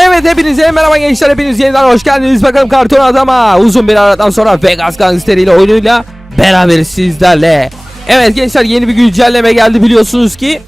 Evet hepinize merhaba gençler hepiniz yeniden hoş geldiniz. Bakalım karton adama uzun bir aradan sonra Vegas Gangster ile oyunuyla beraber sizlerle. Evet gençler yeni bir güncelleme geldi. Biliyorsunuz ki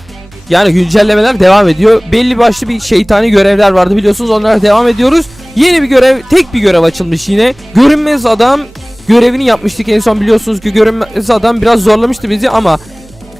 yani güncellemeler devam ediyor. Belli başlı bir şeytani görevler vardı. Biliyorsunuz onlara devam ediyoruz. Yeni bir görev tek bir görev açılmış yine. Görünmez adam görevini yapmıştık en son. Biliyorsunuz ki görünmez adam biraz zorlamıştı bizi ama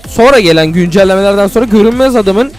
sonra gelen güncellemelerden sonra görünmez adamın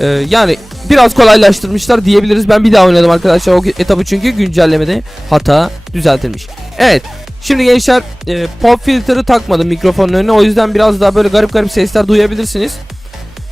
e, yani biraz kolaylaştırmışlar diyebiliriz. Ben bir daha oynadım arkadaşlar o etabı çünkü güncellemede hata düzeltilmiş. Evet. Şimdi gençler e, pop filtre'ı takmadım mikrofonun önüne o yüzden biraz daha böyle garip garip sesler duyabilirsiniz.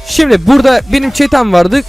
Şimdi burada benim çetem vardı.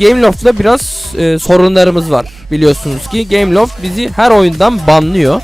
Gameloft'la biraz e, sorunlarımız var biliyorsunuz ki Gameloft bizi her oyundan banlıyor.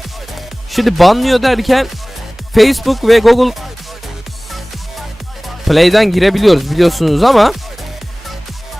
Şimdi banlıyor derken Facebook ve Google Play'den girebiliyoruz biliyorsunuz ama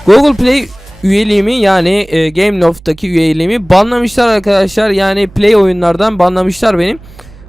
Google Play üyeliğimi yani e, Gameloft'taki üyeliğimi banlamışlar arkadaşlar. Yani Play oyunlardan banlamışlar benim.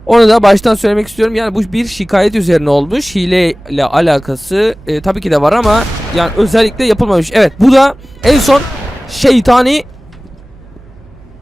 Onu da baştan söylemek istiyorum. Yani bu bir şikayet üzerine olmuş. Hile ile alakası e, tabii ki de var ama yani özellikle yapılmamış. Evet bu da en son şeytani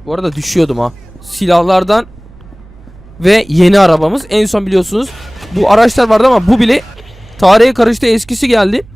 bu arada düşüyordum ha. Silahlardan ve yeni arabamız. En son biliyorsunuz bu araçlar vardı ama bu bile tarihe karıştı. Eskisi geldi.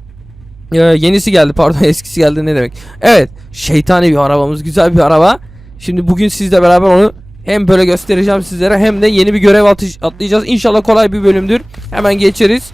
Ee, yenisi geldi pardon eskisi geldi ne demek. Evet şeytani bir arabamız güzel bir araba. Şimdi bugün sizle beraber onu hem böyle göstereceğim sizlere hem de yeni bir görev atış- atlayacağız. İnşallah kolay bir bölümdür. Hemen geçeriz.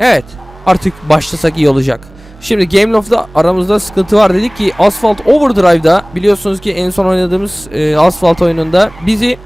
Evet artık başlasak iyi olacak. Şimdi Gameloft'da aramızda sıkıntı var dedik ki Asphalt Overdrive'da biliyorsunuz ki en son oynadığımız e, Asphalt oyununda bizi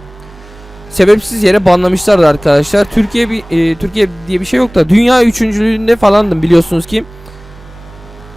sebepsiz yere banlamışlardı arkadaşlar. Türkiye bir e, Türkiye diye bir şey yok da dünya üçüncülüğünde falandım biliyorsunuz ki.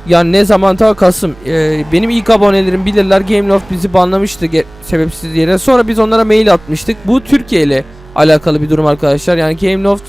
Yani ne zaman ta Kasım. E, benim ilk abonelerim bilirler Gameloft bizi banlamıştı sebepsiz yere. Sonra biz onlara mail atmıştık. Bu Türkiye ile alakalı bir durum arkadaşlar. Yani Gameloft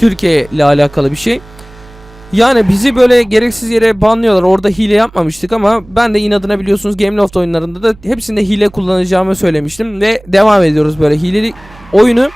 Türkiye ile alakalı bir şey. Yani bizi böyle gereksiz yere banlıyorlar. Orada hile yapmamıştık ama ben de inadına biliyorsunuz Gameloft oyunlarında da hepsinde hile kullanacağımı söylemiştim ve devam ediyoruz böyle hileli oyunu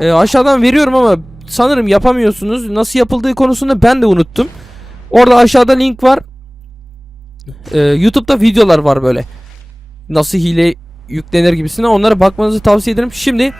e, aşağıdan veriyorum ama sanırım yapamıyorsunuz. Nasıl yapıldığı konusunda ben de unuttum. Orada aşağıda link var. E, YouTube'da videolar var böyle. Nasıl hile yüklenir gibisine. Onlara bakmanızı tavsiye ederim. Şimdi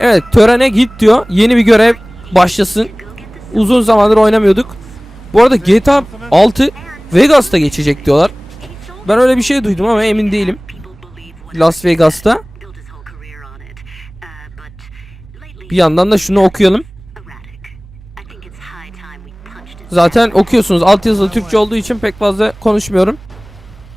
evet törene git diyor. Yeni bir görev başlasın. Uzun zamandır oynamıyorduk. Bu arada GTA 6 Vegas'ta geçecek diyorlar. Ben öyle bir şey duydum ama emin değilim. Las Vegas'ta. Bir yandan da şunu okuyalım. Zaten okuyorsunuz. Altyazılı Türkçe olduğu için pek fazla konuşmuyorum.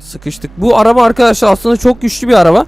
Sıkıştık. Bu araba arkadaşlar aslında çok güçlü bir araba.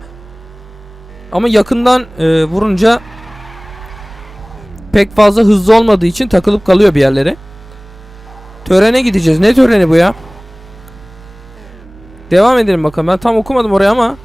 Ama yakından e, vurunca pek fazla hızlı olmadığı için takılıp kalıyor bir yerlere. Törene gideceğiz. Ne töreni bu ya? Devam edelim bakalım. Ben tam okumadım oraya ama.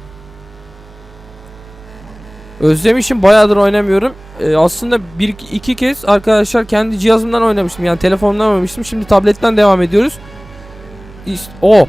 Özlemişim. Bayağıdır oynamıyorum. Ee, aslında bir iki kez arkadaşlar kendi cihazımdan oynamıştım. Yani telefonumdan oynamıştım. Şimdi tabletten devam ediyoruz. İşte, o.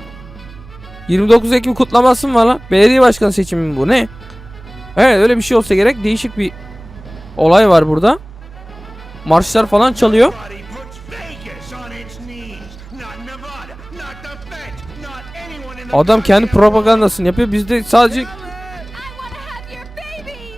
29 Ekim kutlaması mı var lan? Belediye başkanı seçimi mi bu? Ne? Evet öyle bir şey olsa gerek. Değişik bir olay var burada. Marşlar falan çalıyor. Adam kendi propagandasını yapıyor. Biz de sadece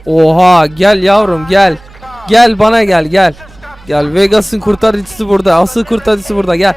Oha gel yavrum gel. Gel bana gel gel. Gel Vegas'ın kurtarıcısı burada. Asıl kurtarıcısı burada gel.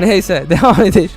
Neyse devam edelim.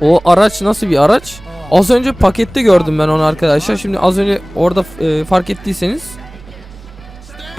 O araç nasıl bir araç? Az önce pakette gördüm ben onu arkadaşlar. Şimdi az önce orada e, fark ettiyseniz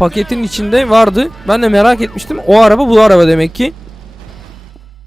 paketin içinde vardı. Ben de merak etmiştim. O araba bu araba demek ki.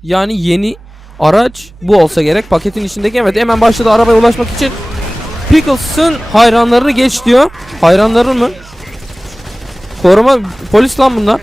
Yani yeni araç bu olsa gerek. Paketin içindeki evet hemen başladı arabaya ulaşmak için. Pickles'ın hayranlarını geç diyor. Hayranları mı? Koruma polis lan bunlar.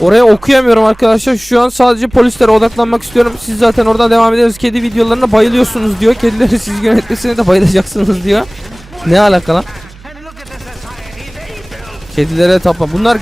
Oraya okuyamıyorum arkadaşlar. Şu an sadece polislere odaklanmak istiyorum. Siz zaten oradan devam ederiz. Kedi videolarına bayılıyorsunuz diyor. Kedileri siz yönetmesine de bayılacaksınız diyor. Ne alaka lan? Kedilere tapma. Bunlar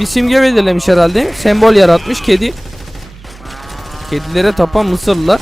bir simge belirlemiş herhalde. Sembol yaratmış kedi. Kedilere tapan Mısırlılar.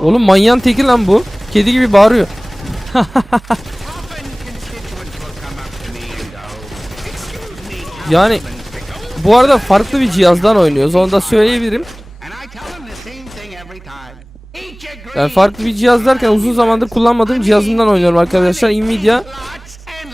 Oğlum manyan teki lan bu. Kedi gibi bağırıyor. Yani bu arada farklı bir cihazdan oynuyoruz. Onu da söyleyebilirim. Yani farklı bir cihaz derken uzun zamandır kullanmadığım cihazımdan oynuyorum arkadaşlar. Nvidia.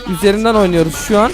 Üzerinden oynuyoruz şu an.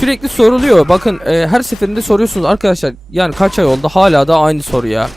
Sürekli soruluyor. Bakın e, her seferinde soruyorsunuz arkadaşlar. Yani kaç ay oldu hala da aynı soru ya.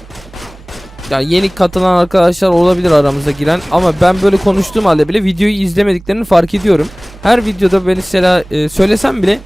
Yani yeni katılan arkadaşlar olabilir aramıza giren ama ben böyle konuştuğum halde bile videoyu izlemediklerini fark ediyorum. Her videoda ben mesela e, söylesem bile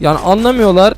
yani anlamıyorlar.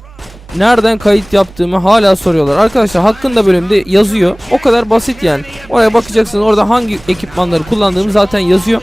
Nereden kayıt yaptığımı hala soruyorlar. Arkadaşlar hakkında bölümde yazıyor. O kadar basit yani. Oraya bakacaksınız orada hangi ekipmanları kullandığım zaten yazıyor.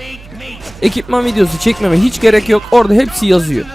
Ekipman videosu çekmeme hiç gerek yok. Orada hepsi yazıyor.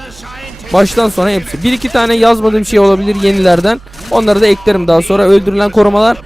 Baştan sona hepsi. Bir iki tane yazmadığım şey olabilir yenilerden. Onları da eklerim daha sonra. Öldürülen korumalar.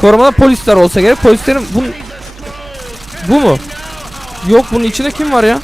Korumalar polisler olsa gerek. Polislerin bu bu mu? Yok bunun içinde kim var ya?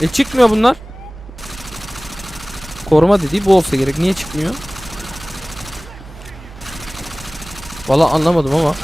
E çıkmıyor bunlar. Koruma dediği bu olsa gerek. Niye çıkmıyor? Valla anlamadım ama.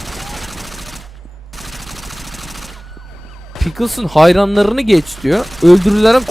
Pickles'ın hayranlarını geç diyor. Öldürülen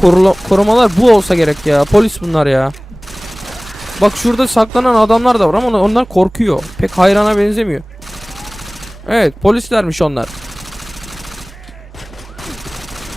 korumalar bu olsa gerek ya. Polis bunlar ya. Bak şurada saklanan adamlar da var ama onlar korkuyor. Pek hayrana benzemiyor. Evet polislermiş onlar.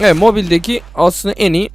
Evet mobildeki aslında en iyi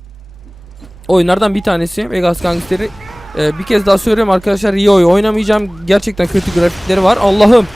oyunlardan bir tanesi Vegas Gangster'i. Ee, bir kez daha söylüyorum arkadaşlar Rio'yu oynamayacağım. Gerçekten kötü grafikleri var. Allah'ım.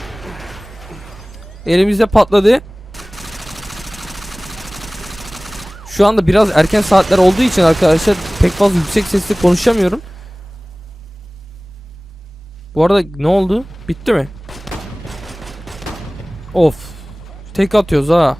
Elimizde patladı. Şu anda biraz erken saatler olduğu için arkadaşlar pek fazla yüksek sesle konuşamıyorum. Bu arada ne oldu? Bitti mi? Of. Tek atıyoruz ha.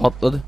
Patladı.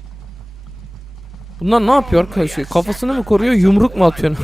Bunlar ne yapıyor arkadaşlar? Kafasını mı koruyor, yumruk mu atıyor?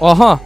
Aha.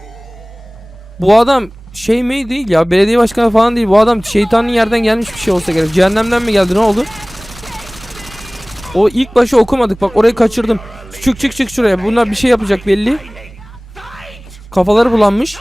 Bu adam şey mi değil ya? Belediye başkanı falan değil. Bu adam şeytanın yerden gelmiş bir şey olsa gerek. Cehennemden mi geldi? Ne oldu? O ilk başı okumadık. Bak orayı kaçırdım. Çık çık çık şuraya. Bunlar bir şey yapacak belli. Kafaları bulanmış.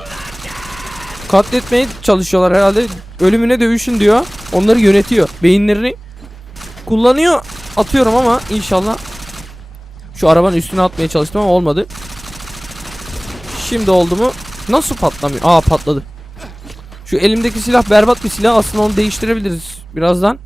Katletmeye çalışıyorlar herhalde. Ölümüne dövüşün diyor. Onları yönetiyor. Beyinlerini kullanıyor atıyorum ama inşallah şu arabanın üstüne atmaya çalıştım ama olmadı şimdi oldu mu Nasıl patlamıyor? Aa patladı. Şu elimdeki silah berbat bir silah. Aslında onu değiştirebiliriz birazdan.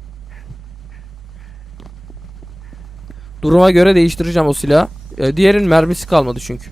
Duruma göre değiştireceğim o silahı. Ee, diğerinin mermisi kalmadı çünkü.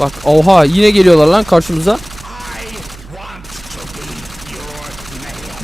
Bak oha yine geliyorlar lan karşımıza.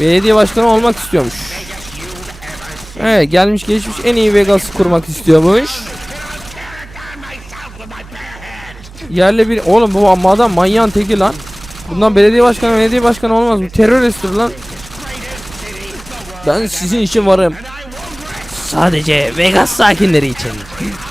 Belediye başkanı olmak istiyormuş. Evet gelmiş geçmiş en iyi Vegas'ı kurmak istiyormuş. Yerle bir oğlum bu amma adam manyağın teki lan. Bundan belediye başkanı belediye başkanı olmaz bu teröristtir lan. Ben sizin için varım. Sadece Vegas sakinleri için.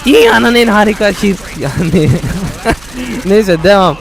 Dünyanın en harika şehir yani. Neyse devam.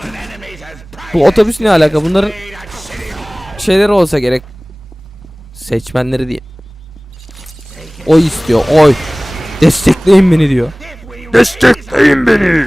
Bu otobüs ne alaka? Bunların şeyleri olsa gerek. Seçmenleri değil. Oy istiyor. Oy. Destekleyin beni diyor. Destekleyin beni.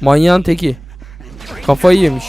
Manyağın teki. Kafayı yemiş.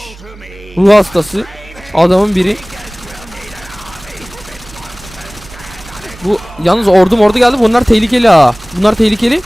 Ruh hastası. Adamın biri. Bu yalnız ordu ordu geldi. Bunlar tehlikeli ha. Bunlar tehlikeli.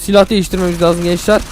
Silah değiştirmemiz lazım gençler.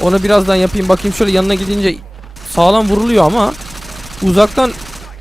Onu birazdan yapayım. Bakayım şöyle yanına gidince sağlam vuruluyor ama uzaktan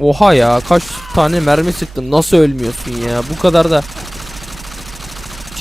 Oha ya kaç tane mermi sıktım. Nasıl ölmüyorsun ya? Bu kadar da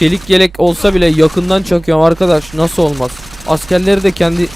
Çelik yelek olsa bile yakından çakıyorum arkadaş. Nasıl olmaz? Askerleri de kendi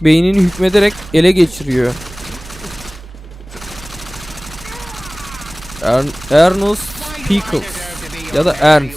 beynini hükmederek ele geçiriyor. Ern Ernest Pickles ya da Ernst.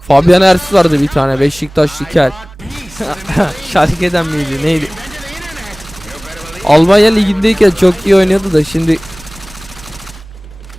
Fabian Ernst vardı bir tane Beşiktaşlı kel. Schalke'den miydi neydi? Almanya ligindeyken çok iyi oynuyordu da şimdi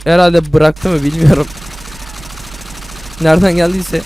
herhalde bıraktı mı bilmiyorum. Nereden geldiyse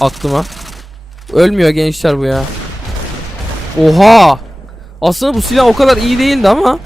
aklıma. Ölmüyor gençler bu ya. Oha! Aslında bu silah o kadar iyi değildi ama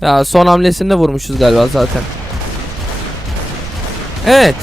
ya son hamlesinde vurmuşuz galiba zaten. Evet.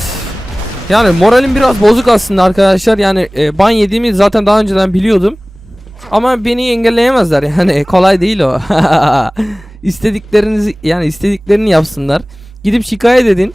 Yani moralim biraz bozuk aslında arkadaşlar. Yani e, ban yediğimi zaten daha önceden biliyordum. Ama beni engelleyemezler yani kolay değil o. İstediklerinizi yani istediklerini yapsınlar. Gidip şikayet edin.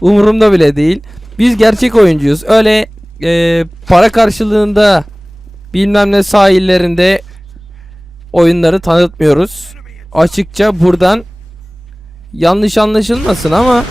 Umurumda bile değil. Biz gerçek oyuncuyuz. Öyle e, para karşılığında bilmem ne sahillerinde oyunları tanıtmıyoruz. Açıkça buradan yanlış anlaşılmasın ama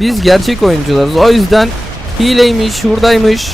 biz gerçek oyuncularız. O yüzden hileymiş, şuradaymış.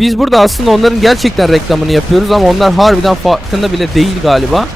Biz burada aslında onların gerçekten reklamını yapıyoruz ama onlar harbiden farkında bile değil galiba.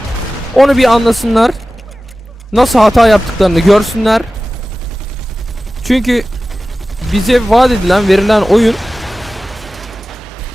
Onu bir anlasınlar. Nasıl hata yaptıklarını görsünler. Çünkü bize vaat edilen, verilen oyun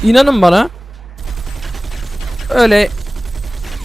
inanın bana öyle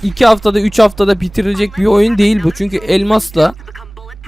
2 haftada 3 haftada bitirilecek bir oyun değil bu. Çünkü elmasla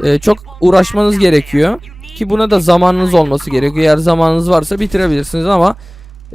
e, çok uğraşmanız gerekiyor. Ki buna da zamanınız olması gerekiyor. Eğer zamanınız varsa bitirebilirsiniz ama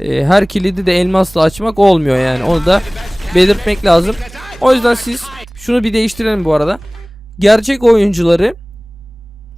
e, her kilidi de elmasla açmak olmuyor yani. Onu da belirtmek lazım. O yüzden siz şunu bir değiştirelim bu arada. Gerçek oyuncuları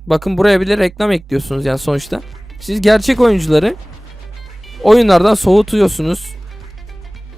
bakın buraya bile reklam ekliyorsunuz yani sonuçta. Siz gerçek oyuncuları oyunlardan soğutuyorsunuz.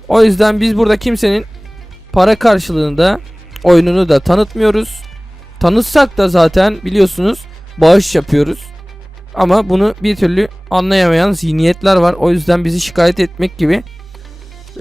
O yüzden biz burada kimsenin para karşılığında oyununu da tanıtmıyoruz. Tanıtsak da zaten biliyorsunuz bağış yapıyoruz. Ama bunu bir türlü anlayamayan zihniyetler var. O yüzden bizi şikayet etmek gibi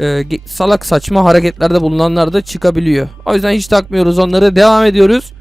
e, salak saçma hareketlerde bulunanlar da çıkabiliyor. O yüzden hiç takmıyoruz onları. Devam ediyoruz.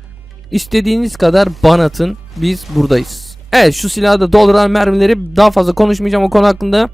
İstediğiniz kadar ban atın. Biz buradayız. Evet şu silahı da dolduran mermileri daha fazla konuşmayacağım o konu hakkında.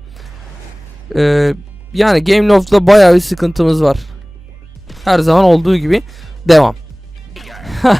E, yani Game Loft'ta bayağı bir sıkıntımız var. Her zaman olduğu gibi devam.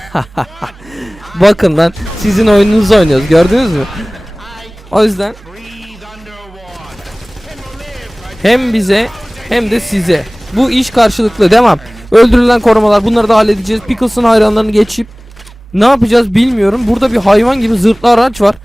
Bakın lan sizin oyununuzu oynuyoruz gördünüz mü? O yüzden hem bize hem de size bu iş karşılıklı devam. Öldürülen korumalar bunları da halledeceğiz. Pickles'ın hayranlarını geçip ne yapacağız bilmiyorum. Burada bir hayvan gibi zırhlı araç var.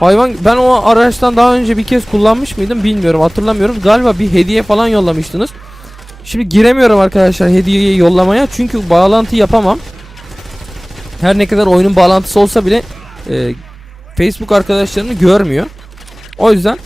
Hayvan ben o araçtan daha önce bir kez kullanmış mıydım bilmiyorum hatırlamıyorum. Galiba bir hediye falan yollamıştınız. Şimdi giremiyorum arkadaşlar hediyeyi yollamaya çünkü bağlantı yapamam. Her ne kadar oyunun bağlantısı olsa bile e, Facebook arkadaşlarını görmüyor. O yüzden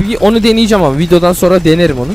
bir onu deneyeceğim ama videodan sonra denerim onu.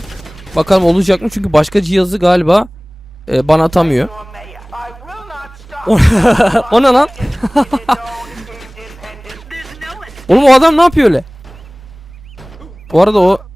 Bakalım olacak mı? Çünkü başka cihazı galiba e, bana atamıyor. o ne lan? Oğlum o adam ne yapıyor öyle? Bu arada o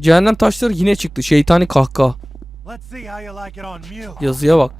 Cehennem taşları yine çıktı. Şeytani kahkaha. Yazıya bak.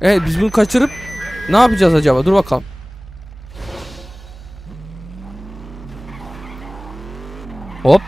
Evet biz bunu kaçırıp ne yapacağız acaba? Dur bakalım. Hop.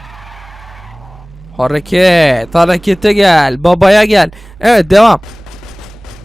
Hareket. Harekete gel. Babaya gel. Evet devam.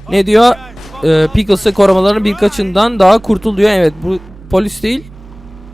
Ne diyor? Ee, Pickles'ı korumaların birkaçından daha kurtuluyor. Evet bu polis değil.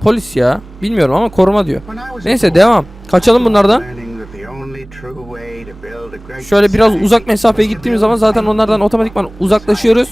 Polis ya. Bilmiyorum ama koruma diyor. Neyse devam. Kaçalım bunlardan. Şöyle biraz uzak mesafeye gittiğimiz zaman zaten onlardan otomatikman uzaklaşıyoruz.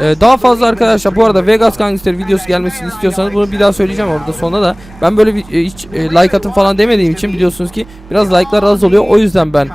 Ee, daha fazla arkadaşlar bu arada Vegas Gangster videosu gelmesini istiyorsanız bunu bir daha söyleyeceğim orada sonra da ben böyle bir e, hiç e, like atın falan demediğim için biliyorsunuz ki biraz like'lar az oluyor o yüzden ben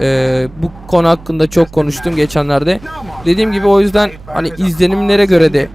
e, bu konu hakkında çok konuştum geçenlerde. Dediğim gibi o yüzden hani izlenimlere göre de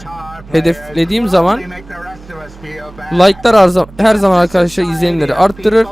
hedeflediğim zaman like'lar her zaman, arkadaşlar izlenimleri arttırır.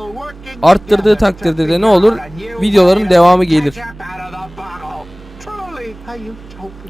Arttırdığı takdirde de ne olur? Videoların devamı gelir.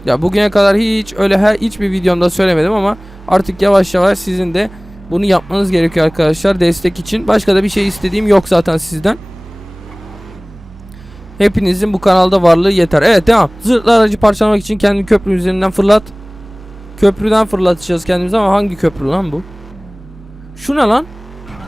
Ya bugüne kadar hiç öyle her hiçbir videomda söylemedim ama artık yavaş yavaş sizin de bunu yapmanız gerekiyor arkadaşlar destek için. Başka da bir şey istediğim yok zaten sizden. Hepinizin bu kanalda varlığı yeter. Evet devam. Zırhlı aracı parçalamak için kendini köprü üzerinden fırlat. Köprüden fırlatacağız kendimizi ama hangi köprü lan bu? Şu ne lan?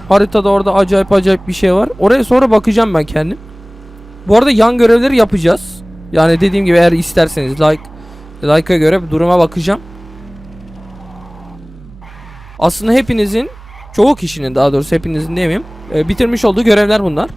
Haritada orada acayip acayip bir şey var. Oraya sonra bakacağım ben kendim. Bu arada yan görevleri yapacağız. Yani dediğim gibi eğer isterseniz like like'a göre duruma bakacağım. Aslında hepinizin çoğu kişinin daha doğrusu hepinizin demeyeyim e, bitirmiş olduğu görevler bunlar.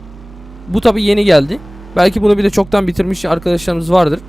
Bu tabi yeni geldi. Belki bunu bir de çoktan bitirmiş arkadaşlarımız vardır.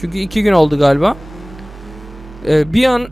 Çünkü iki gün oldu galiba. E, bir an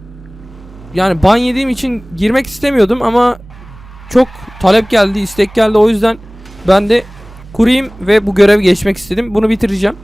yani ban yediğim için girmek istemiyordum ama çok talep geldi, istek geldi. O yüzden ben de kurayım ve bu görevi geçmek istedim. Bunu bitireceğim.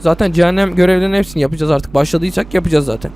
Zaten cehennem görevlerinin hepsini yapacağız artık. Başladıysak yapacağız zaten.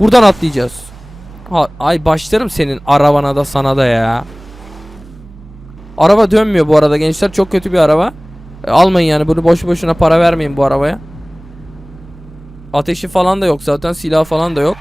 Buradan atlayacağız. Ha, ay başlarım senin arabana da sana da ya. Araba dönmüyor bu arada gençler. Çok kötü bir araba. E, almayın yani bunu boşu boşuna para vermeyin bu arabaya. Ateşi falan da yok zaten. Silah falan da yok.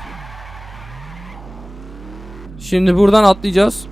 Şimdi buradan atlayacağız.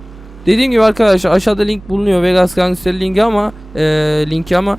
Dediğim gibi arkadaşlar aşağıda link bulunuyor Vegas Gangster linki ama e, linki ama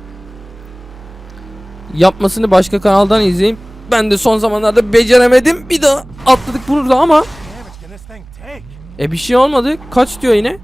yapmasını başka kanaldan izleyin. Ben de son zamanlarda beceremedim. Bir daha atladık burada ama e bir şey olmadı. Kaç diyor yine?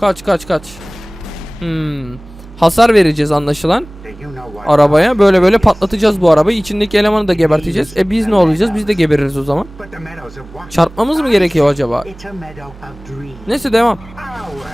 Kaç kaç kaç. Hmm. Hasar vereceğiz anlaşılan Arabaya. Böyle böyle patlatacağız bu arabayı. İçindeki elemanı da geberteceğiz. E biz ne olacağız? Biz de gebeririz o zaman. Çarpmamız mı gerekiyor acaba? Neyse devam.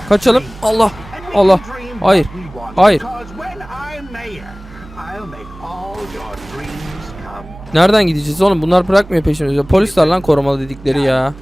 Kaçalım. Allah. Allah. Hayır. Hayır. Nereden gideceğiz oğlum? Bunlar bırakmıyor peşimizi. Polisler lan korumalı dedikleri ya.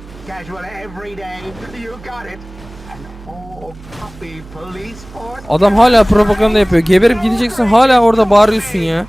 Adam hala propaganda yapıyor. Geberip gideceksin hala orada bağırıyorsun ya.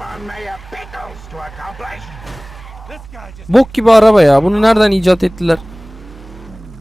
Bok gibi araba ya. Bunu nereden icat ettiler?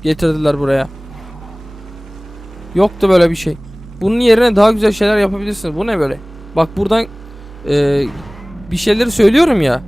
Getirdiler buraya. Yoktu böyle bir şey. Bunun yerine daha güzel şeyler yapabilirsiniz. Bu ne böyle? Bak buradan e, bir şeyleri söylüyorum ya.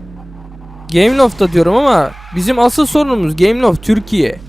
Gameloft'ta diyorum ama bizim asıl sorunumuz Gameloft Türkiye.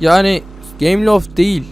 Yani Gameloft değil.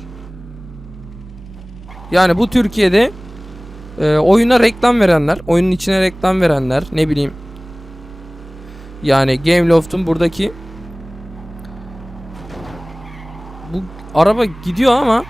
Yani bu Türkiye'de e, oyuna reklam verenler, oyunun içine reklam verenler, ne bileyim yani Gameloft'un buradaki bu araba gidiyor ama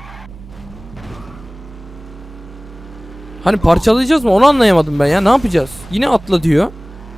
Hani parçalayacağız mı onu anlayamadım ben ya ne yapacağız? Yine atla diyor.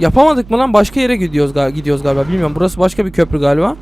Yapamadık mı lan başka yere gidiyoruz, gal- gidiyoruz galiba bilmiyorum burası başka bir köprü galiba.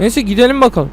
Neyse gidelim bakalım.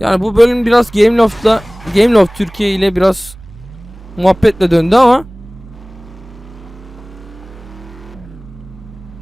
Yani bu bölüm biraz Gameloft'la Gameloft Türkiye ile biraz muhabbetle döndü ama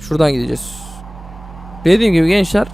Şuradan gideceğiz. Dediğim gibi gençler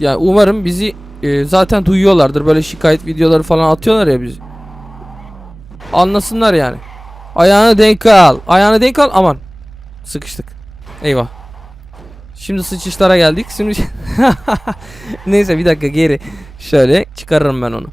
Yani umarım bizi e, zaten duyuyorlardır. Böyle şikayet videoları falan atıyorlar ya bizi. Anlasınlar yani. Ayağını denk al. Ayağını denk al. Aman. Sıkıştık. Eyvah. Şimdi sıçışlara geldik. Şimdi Neyse bir dakika geri. Şöyle çıkarırım ben onu.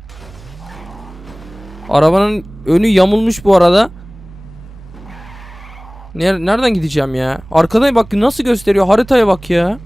Arabanın önü yamulmuş bu arada. Ner nereden gideceğim ya? Arkada bak nasıl gösteriyor? Haritaya bak ya.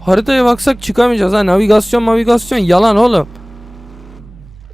Haritaya baksak çıkamayacağız ha. Navigasyon navigasyon yalan oğlum.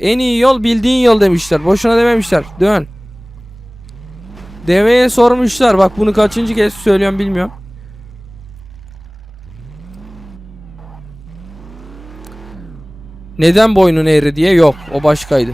En iyi yol bildiğin yol demişler. Boşuna dememişler. Dön. Deveye sormuşlar. Bak bunu kaçıncı kez söylüyorum bilmiyorum. Neden boynun eğri diye yok. O başkaydı.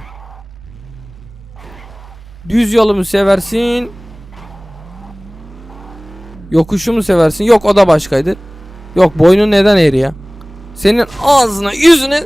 Düz yolu mu seversin? Yokuşu mu seversin? Yok o da başkaydı. Yok boynun neden eğri ya? Senin ağzına yüzüne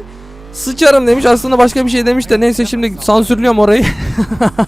sıçarım demiş. Aslında başka bir şey demiş de neyse şimdi sansürlüyorum orayı.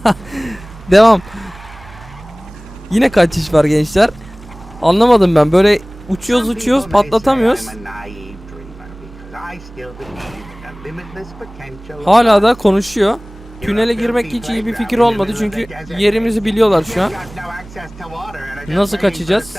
Devam. Yine kaçış var gençler. Anlamadım ben. Böyle uçuyoruz uçuyoruz patlatamıyoruz. Hala da konuşuyor. Tünele girmek hiç iyi bir fikir olmadı çünkü yerimizi biliyorlar şu an. Nasıl kaçacağız?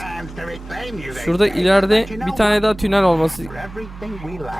Şurada ileride bir tane daha tünel olması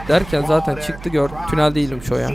derken zaten çıktı gör. Tünel değilim şu ya.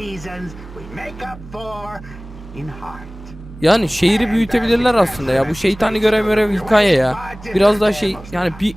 Yani şehri büyütebilirler aslında ya. Bu şeytani görev görev hikaye ya. Biraz daha şey yani bir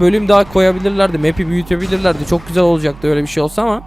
bölüm daha koyabilirlerdi. Map'i büyütebilirlerdi. Çok güzel olacaktı öyle bir şey olsa ama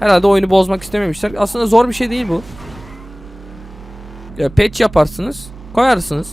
herhalde oyunu bozmak istememişler. Aslında zor bir şey değil bu. Ya patch yaparsınız, koyarsınız.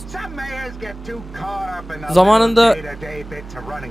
Zamanında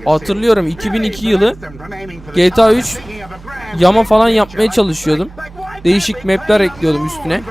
hatırlıyorum 2002 yılı GTA 3 Yama falan yapmaya çalışıyordum. Değişik mapler ekliyordum üstüne.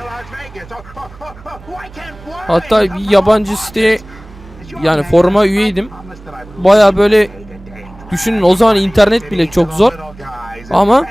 Hatta bir yabancı siteye yani foruma üyeydim. Baya böyle düşünün o zaman internet bile çok zor. Ama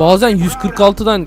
Bazen 146'dan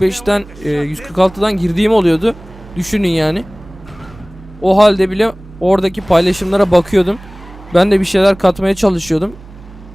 145'ten e, 146'dan girdiğim oluyordu. Düşünün yani. O halde bile oradaki paylaşımlara bakıyordum. Ben de bir şeyler katmaya çalışıyordum.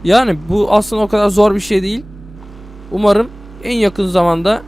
Yani bu aslında o kadar zor bir şey değil. Umarım en yakın zamanda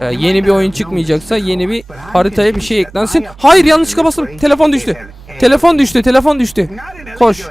e, yeni bir oyun çıkmayacaksa yeni bir haritaya bir şey eklensin. Hayır yanlışlıkla bastım. Telefon düştü. Telefon düştü. Telefon düştü. Koş.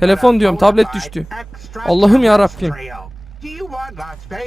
Telefon diyorum, tablet düştü. Allah'ım ya Rabbim.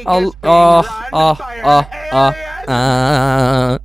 Al ah ah ah ah. ah.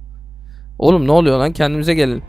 Oğlum ne oluyor lan kendimize gelin.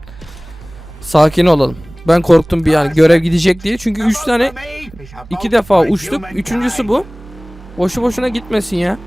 Sakin olalım. Ben korktum bir yani görev gidecek diye. Çünkü 3 tane iki defa uçtuk. Üçüncüsü bu. Boşu boşuna gitmesin ya.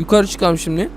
Yukarı çıkalım şimdi.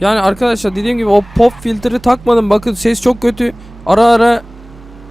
Yani arkadaşlar dediğim gibi o pop filtre'i takmadım. Bakın ses çok kötü. Ara ara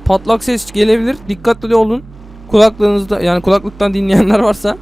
patlak ses gelebilir. Dikkatli olun. Kulaklığınızda yani kulaklıktan dinleyenler varsa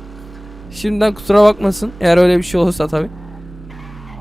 şimdiden kusura bakmasın. Eğer öyle bir şey olursa tabi.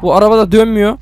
Bu araba da dönmüyor.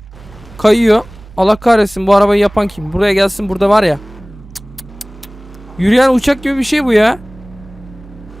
Kayıyor. Allah kahretsin bu arabayı yapan kim? Buraya gelsin burada var ya. Yürüyen uçak gibi bir şey bu ya.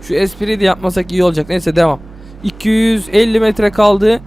Şu espriyi de yapmasak iyi olacak. Neyse devam. 250 metre kaldı.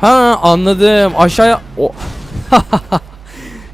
Ha anladım. Aşağıya o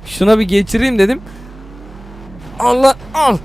Şuna bir geçireyim dedim. Allah al.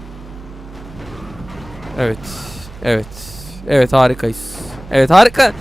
Evet. Evet. Evet harikayız. Evet harika.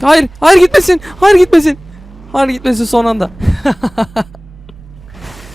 Hayır, hayır gitmesin. Hayır gitmesin. Hayır gitmesin son anda.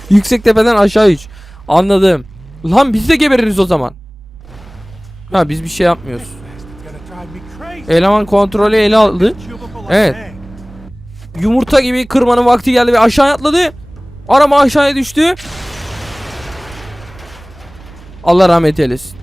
Yüksek tepeden aşağı uç. Anladım. Lan biz de gebeririz o zaman. Ha biz bir şey yapmıyoruz. Eleman kontrolü ele aldı. Evet. Yumurta gibi kırmanın vakti geldi ve aşağı atladı. Arama aşağıya düştü. Allah rahmet eylesin.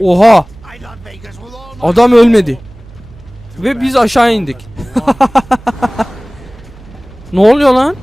Oha! Adam ölmedi. Ve biz aşağı indik. ne oluyor lan?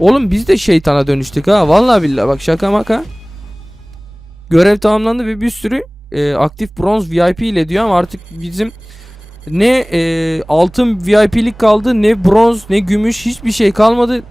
Oğlum biz de şeytana dönüştük ha. Vallahi billahi bak şaka maka. Görev tamamlandı ve bir sürü e, aktif bronz VIP ile diyor ama artık bizim ne e, altın VIP'lik kaldı ne bronz ne gümüş hiçbir şey kalmadı.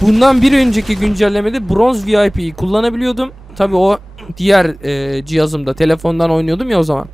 Bundan bir önceki güncellemede bronz VIP'yi kullanabiliyordum. Tabi o diğer e, cihazımda telefondan oynuyordum ya o zaman.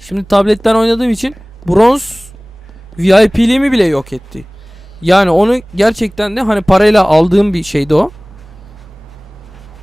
Şimdi tabletten oynadığım için bronz VIP'liğimi bile yok etti. Yani onu gerçekten de hani parayla aldığım bir şeydi o.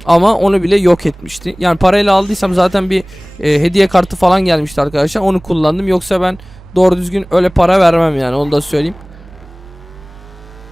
Ama onu bile yok etmişti. Yani parayla aldıysam zaten bir e, hediye kartı falan gelmişti arkadaşlar. Onu kullandım. Yoksa ben doğru düzgün öyle para vermem yani onu da söyleyeyim.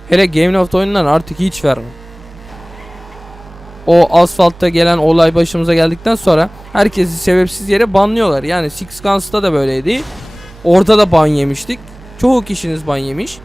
Hele Game Loft oyundan artık hiç vermem. O asfaltta gelen olay başımıza geldikten sonra herkesi sebepsiz yere banlıyorlar. Yani Six Guns'ta da böyleydi. Orada da ban yemiştik. Çoğu kişiniz ban yemiş.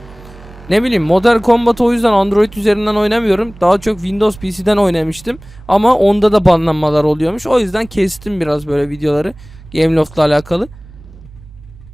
Ne bileyim Modern Combat o yüzden Android üzerinden oynamıyorum. Daha çok Windows PC'den oynamıştım. Ama onda da banlanmalar oluyormuş. O yüzden kestim biraz böyle videoları. Gameloft'la alakalı.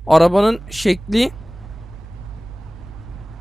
Arabanın şekli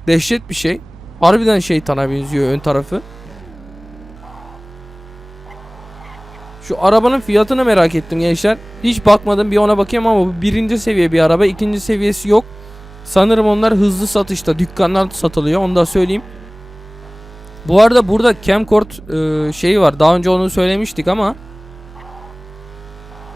dehşet bir şey. Harbiden şeytana benziyor ön tarafı. Şu arabanın fiyatını merak ettim gençler. Hiç bakmadım bir ona bakayım ama bu birinci seviye bir araba. ikinci seviyesi yok. Sanırım onlar hızlı satışta. Dükkanlarda satılıyor. Onu da söyleyeyim. Bu arada burada Camcord e, şeyi var. Daha önce onu söylemiştik ama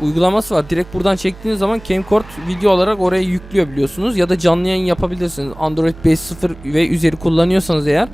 uygulaması var. Direkt buradan çektiğiniz zaman Camcord video olarak oraya yüklüyor biliyorsunuz. Ya da canlı yayın yapabilirsiniz. Android 5.0 ve üzeri kullanıyorsanız eğer.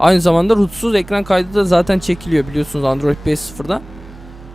Aynı zamanda rootsuz ekran kaydı da zaten çekiliyor biliyorsunuz Android 5.0'da.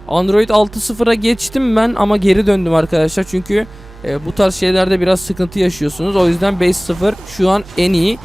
Android 6.0'a geçtim ben ama geri döndüm arkadaşlar. Çünkü e, bu tarz şeylerde biraz sıkıntı yaşıyorsunuz. O yüzden 5.0 şu an en iyi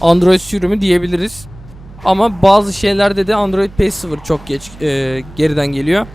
Android sürümü diyebiliriz. Ama bazı şeylerde de Android 5.0 çok geç e, geriden geliyor.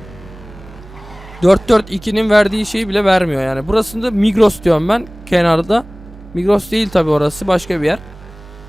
4.4.2'nin verdiği şeyi bile vermiyor yani. Burasında Migros diyorum ben kenarda. Migros değil tabi orası başka bir yer.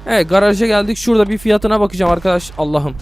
Evet garaja geldik. Şurada bir fiyatına bakacağım arkadaş. Allah'ım.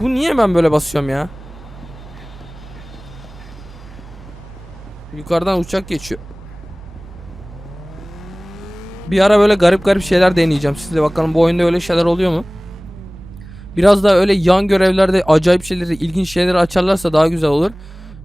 Bu niye ben böyle basıyorum ya? Yukarıdan uçak geçiyor. Bir ara böyle garip garip şeyler deneyeceğim. Siz de bakalım bu oyunda öyle şeyler oluyor mu? Biraz daha öyle yan görevlerde acayip şeyleri, ilginç şeyleri açarlarsa daha güzel olur.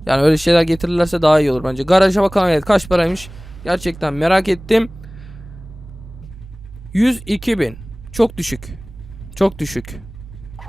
Yani öyle şeyler getirirlerse daha iyi olur bence. Garaja bakalım evet kaç paraymış. Gerçekten merak ettim. 102 bin. Çok düşük. Çok düşük.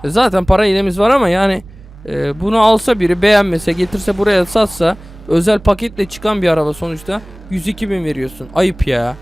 Zaten para elimiz var ama yani e, bunu alsa biri beğenmese getirse buraya satsa özel paketle çıkan bir araba sonuçta 102 bin veriyorsun. Ayıp ya.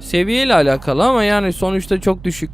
Seviyeyle alakalı ama yani sonuçta çok düşük.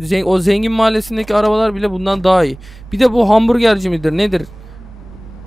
Zen- o zengin mahallesindeki arabalar bile bundan daha iyi. Bir de bu hamburgerci midir nedir?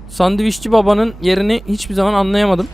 Sandviççi babanın yerini hiçbir zaman anlayamadım.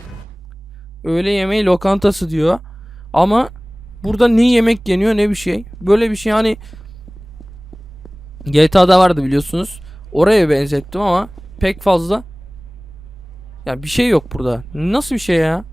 Öğle yemeği lokantası diyor. Ama burada ne yemek yeniyor ne bir şey. Böyle bir şey hani GTA'da vardı biliyorsunuz. Oraya benzettim ama pek fazla ya bir şey yok burada. Nasıl bir şey ya?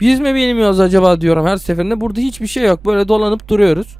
Biz mi bilmiyoruz acaba diyorum her seferinde. Burada hiçbir şey yok. Böyle dolanıp duruyoruz.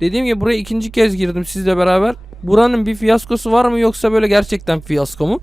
Dediğim gibi buraya ikinci kez girdim sizle beraber. Buranın bir fiyaskosu var mı yoksa böyle gerçekten fiyasko mu?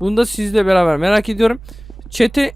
Bunu da sizle beraber merak ediyorum. Çete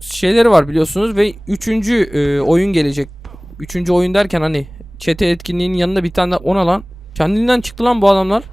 şeyleri var biliyorsunuz ve üçüncü e, oyun gelecek. Üçüncü oyun derken hani çete etkinliğinin yanında bir tane ona lan. Kendinden çıktı lan bu adamlar.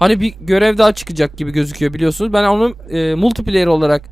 Hani bir görev daha çıkacak gibi gözüküyor biliyorsunuz. Ben onu e, multiplayer olarak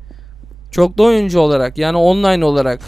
çoklu oyuncu olarak yani online olarak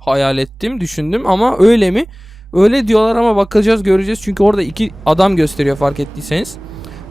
hayal ettim, düşündüm ama öyle mi? Öyle diyorlar ama bakacağız, göreceğiz. Çünkü orada iki adam gösteriyor fark ettiyseniz.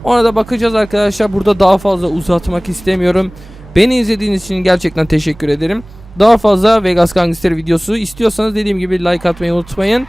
Ona da bakacağız arkadaşlar. Burada daha fazla uzatmak istemiyorum. Beni izlediğiniz için gerçekten teşekkür ederim. Daha fazla Vegas Gangster videosu istiyorsanız dediğim gibi like atmayı unutmayın.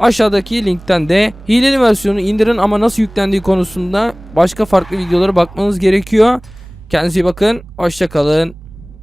Aşağıdaki linkten de hileli versiyonu indirin ama nasıl yüklendiği konusunda başka farklı videolara bakmanız gerekiyor. Kendinize iyi bakın. Hoşça kalın.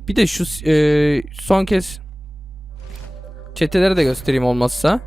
Bir de şu e, son kez çeteleri de göstereyim olmazsa.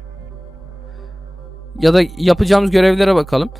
Ya da yapacağımız görevlere bakalım.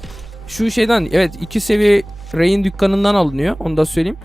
Şu şeyden evet iki seviye Ray'in dükkanından alınıyor. Onu da söyleyeyim.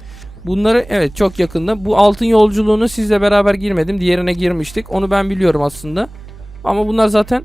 Bunları evet çok yakında. Bu altın yolculuğunu sizle beraber girmedim. Diğerine girmiştik. Onu ben biliyorum aslında. Ama bunlar zaten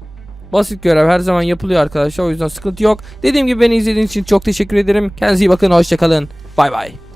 basit görev. Her zaman yapılıyor arkadaşlar. O yüzden sıkıntı yok. Dediğim gibi beni izlediğiniz için çok teşekkür ederim. Kendinize iyi bakın. Hoşçakalın. Bay bay.